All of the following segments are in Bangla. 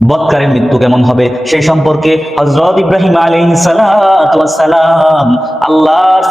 বৎকারের মৃত্যু কেমন হবে? সেই সম্পর্কে হযরত ইব্রাহিম আলাইহিস সালাতু ওয়াস সালাম আল্লাহর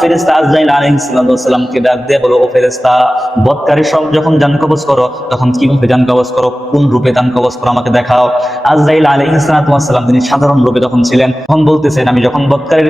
সালামকে ডাক দিয়ে বলো, ও ফেরেশতা, বৎকারের সব যখন কবজ করো, তখন কীভাবে করো? কোন রূপে করো আমাকে দেখাও? আজরাইল তিনি সাধারণ রূপে তখন ছিলেন, তখন বলতেছেন, আমি যখন বৎকারের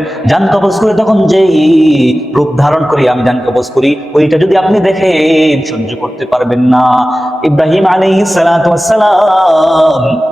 করি, তখন যেই রূপ ধারণ করি, আমি কবজ করি। ওইটা যদি আপনি দেখেন, সহ্য করতে পারবেন না। ইব্রাহিম আলাইহিস সালাতু সালাম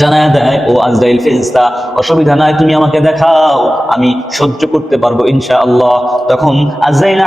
জানায় দেয়, ও আজরাইল ফেরেশতা, অসুবিধা নাই, তুমি আমাকে দেখাও, আমি সহ্য করতে পারব ইনশাআল্লাহ। তখন আজরাইল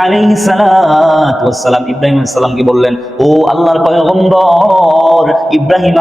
ওয়াস সালাম ইব্রাহিম সালামকে বললেন, ও আল্লাহর পয়গম্বর, ইব্রাহিম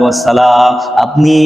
ওয়াস সালাম আপনি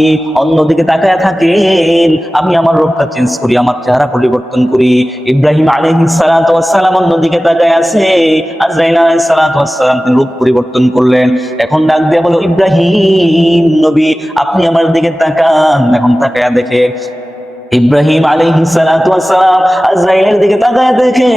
অন্যদিকে তাকায় থাকেন, আমি আমার রূপটা চেঞ্জ করি, আমার চেহারা পরিবর্তন করি। ইব্রাহিম ওয়াস সালাম অন্যদিকে তাকায় আছে, আজরাইল ওয়াস সালাম তিনি রূপ পরিবর্তন করলেন। এখন ডাক দিয়ে বলো ইব্রাহিম নবী, আপনি আমার দিকে তাকান। এখন তাকায়া দেখে, ইব্রাহিম আলী সালাম আজরাইলের দিকে তাকায় দেখে,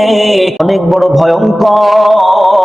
অনেক বড় ভয়ঙ্কর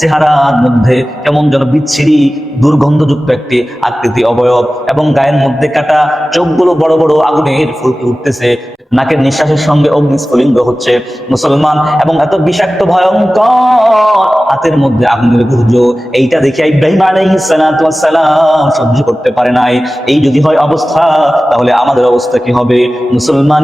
চেহারার মধ্যে কেমন যেন বিচ্ছিরি, দুর্গন্ধযুক্ত একটি আকৃতি অবয়ব এবং গায়ের মধ্যে কাটা চোখগুলো বড় বড় আগুনের ফুলকে উঠতেছে। নাকের নিঃশ্বাসের সঙ্গে অগ্নিস্ফুলিঙ্গ হচ্ছে মুসলমান এবং এত বিষাক্ত, ভয়ঙ্কর হাতের মধ্যে আগুনের গুর্জ এইটা দেখে ইব্রাহিম ওয়াস সালাম সহ্য করতে পারে নাই। এই যদি হয় অবস্থা, তাহলে আমাদের অবস্থা কি হবে? মুসলমান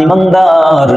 ইমানদার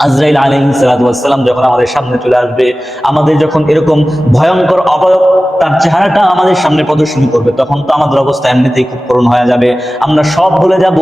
আজরাইল সালাতু সালাম যখন আমাদের সামনে চলে আসবে, আমাদের যখন এরকম ভয়ঙ্কর অবয়ব, তার চেহারাটা আমাদের সামনে প্রদর্শনী করবে, তখন তো আমাদের অবস্থা এমনিতেই খুব করুণ হয়ে যাবে। আমরা সব ভুলে যাব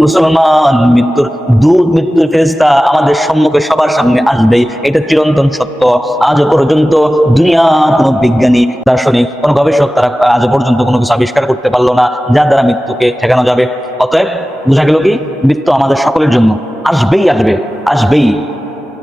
মুসলমান, মৃত্যুর, দূত, মৃত্যুর ফেরেশতা আমাদের সম্মুখে সবার সামনে আসবেই। এটা চিরন্তন সত্য। আজও পর্যন্ত দুনিয়া কোনো বিজ্ঞানী, দার্শনিক, কোনো গবেষক তারা আজও পর্যন্ত কোনো কিছু আবিষ্কার করতে পারল না, যার দ্বারা মৃত্যুকে ঠেকানো যাবে। অতএব বোঝা গেল কি? মৃত্যু আমাদের সকলের জন্য। আসবেই আসবে। আসবেই।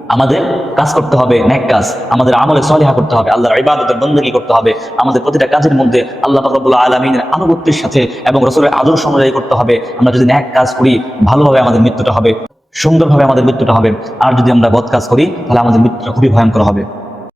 আমাদের কাজ করতে হবে, ন্যাক কাজ। আমাদের আমলে সলিহা করতে হবে, আল্লাহর ইবাদতের বন্দী করতে হবে। আমাদের প্রতিটা কাজের মধ্যে আল্লাহ পাকবুল আলমিনের আনুগত্যের সাথে এবং রসুলের আদর্শ অনুযায়ী করতে হবে। আমরা যদি ন্যাক কাজ করি, ভালোভাবে আমাদের মৃত্যুটা হবে, সুন্দরভাবে আমাদের মৃত্যুটা হবে। আর যদি আমরা বদ কাজ করি, তাহলে আমাদের মৃত্যুটা খুবই ভয়ঙ্কর হবে।